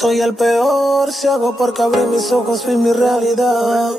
Soy el peor si hago porque abrí mis ojos, vi mi realidad.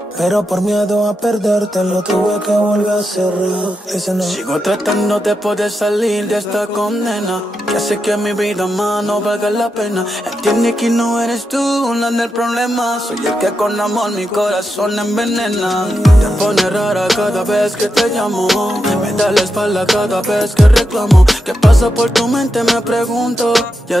Pero por miedo a perderte lo tuve que volver a cerrar. Sigo tratando de poder salir de esta condena. Que sé que mi vida más no valga la pena. Entiende que no eres tú la del problema. Soy el que con amor mi corazón envenena. Te pone rara cada vez que te llamo. Me da la espalda cada vez que reclamo. ¿Qué pasa por tu mente? Me pregunto. Ya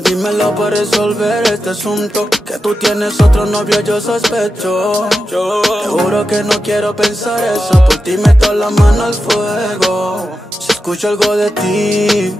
dímelo para resolver este asunto. Que tú tienes otro novio, yo sospecho. Yo juro que no quiero pensar eso. Por ti meto la mano al fuego. Si escucho algo de ti,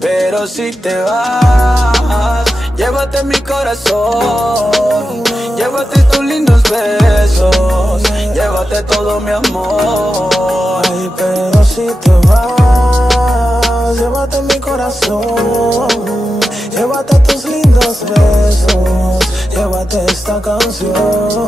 pero si te vas, llévate mi corazón. Llévate tus lindos besos. Llévate todo mi amor. Ay, pero si te vas, llévate mi corazón. Llévate tus lindos besos. Llévate esta canción.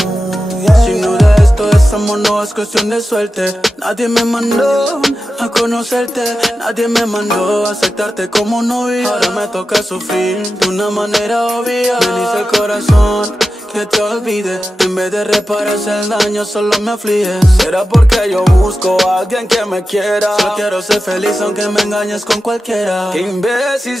Yeah. Sin duda esto es amor, no es cuestión de suerte. Nadie me mandó a conocerte Nadie me mandó a aceptarte como novia. Ahora me toca sufrir de una manera obvia. Me dice el corazón que te olvide. En vez de repararse el daño solo me aflige. Será porque yo busco a alguien que me quiera. Solo quiero ser feliz aunque me engañes con cualquiera. Qué imbécil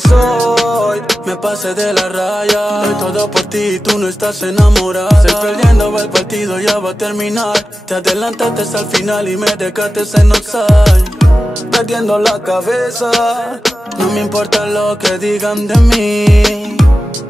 soy. Me pasé de la raya. Doy todo por ti y tú no estás enamorada. Estoy perdiendo el partido ya va a terminar. Te adelantaste el final y me dejaste en offside. Perdiendo la cabeza. No me importa lo que digan de mí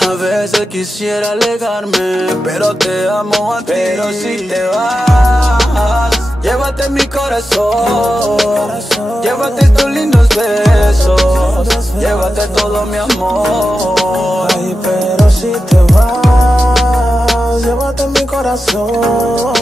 a veces quisiera alegarme, pero te amo a ti. Pero si te vas, llévate mi corazón. Llévate tus lindos besos. Llévate todo mi amor. Ay, pero si te vas, llévate mi corazón.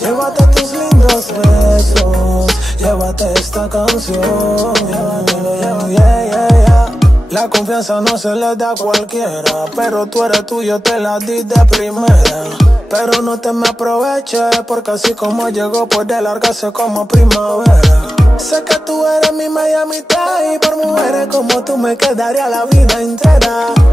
Llévate tus lindos besos. Llévate esta canción. Yeah, yeah, yeah. La confianza no se le da a cualquiera, pero tú eres tuyo, te la di de primera. Pero no te me aproveches, porque así como llegó puede largarse como primavera. Sé que tú eres mi media mitad y por mujeres como tú me quedaría la vida entera.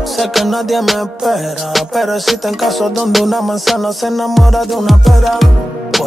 Sé que nadie me espera, pero existen casos donde una manzana se enamora de una pera.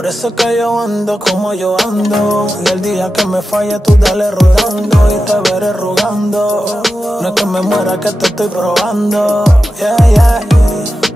Por eso es que yo ando como yo ando. Y el día que me falle, tú dale rodando y te veré rogando. No es que me muera, que te estoy probando. Yeah, yeah.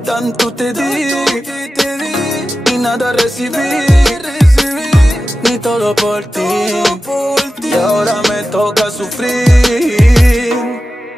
Tanto te di, te di, y nada recibí, ni todo por ti. Y ahora me toca sufrir.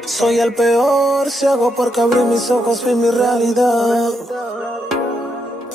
Soy el peor si hago porque abrí mis ojos, vi mi realidad.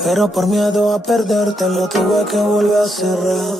Pero por miedo a perderte lo tuve que volver a cerrar.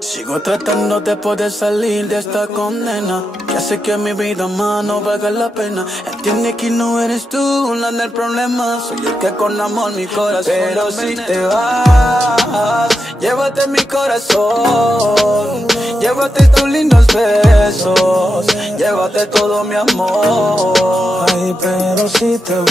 Sigo tratando de poder salir de esta condena Ya sé que mi vida más no valga la pena. Entiende que no eres tú la del problema. Soy el que con amor mi corazón Pero si te vas, llévate mi corazón. Llévate tus lindos besos. Llévate todo mi amor. Ay, pero si te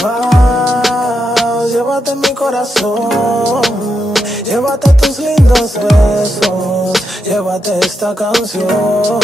vas, llévate mi corazón. Llévate tus lindos besos. Llévate esta canción.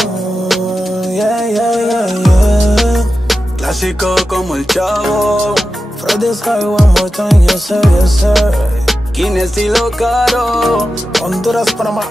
Yeah, yeah, yeah, yeah. Clásico como el chavo. Freddy Sky one more time, yes sir, yes sir. King estilo caro. Honduras, Panamá,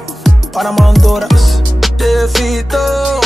Panamá, Honduras. Te fito,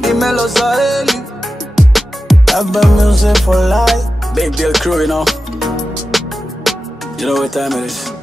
dímelo Sahel. FB Music for life. Big deal crew, you know. You know what time it is.